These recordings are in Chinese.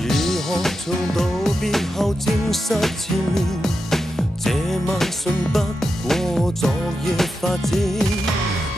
如何从道别后消失前面？这晚瞬不。昨夜发展，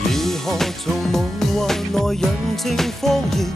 如何从梦话内认证谎言？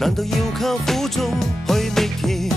难道要靠苦中去觅甜？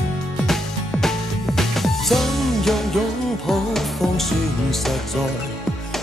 怎样拥抱方算实在？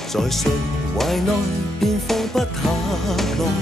在谁怀内便放不下来。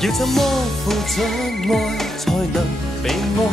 要怎么付出爱才能被爱？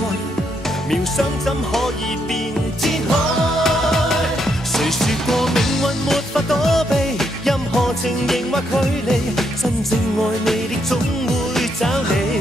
妙想怎可以变？或距离，真正爱你的总会找你。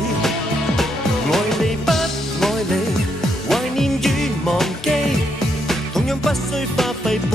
爱你不爱你，怀念与忘记，同样不需花费半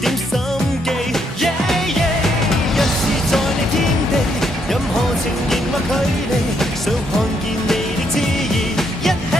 点心机。Yeah, 一是在你天地，任何情形或距离，想看见你的姿仪，一起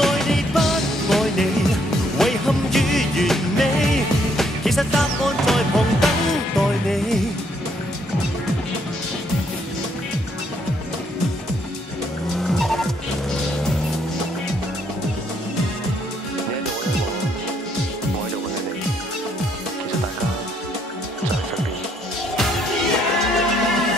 爱你不爱你，遗憾与完美，其实达。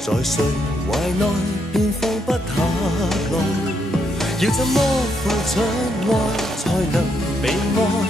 在谁怀内便放不下来，要怎么付出爱才能被爱？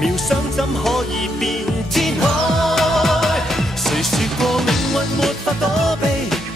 渺想怎可以变天海？谁说过命运没法躲避，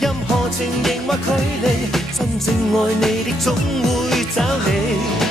任何情形或距离，真正爱你的总会找你。